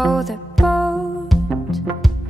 row the boat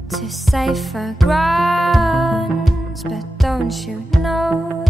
to safer grounds. But don't you know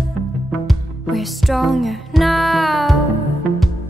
we're stronger now?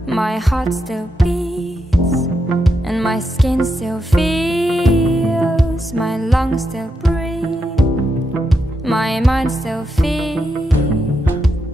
My heart still beats, and my skin still feels, my lungs still breathe, my mind still feels.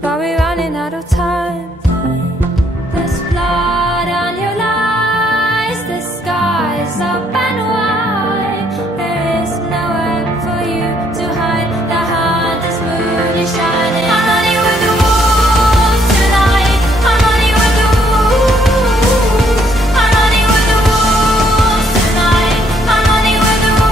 But we're running out of time.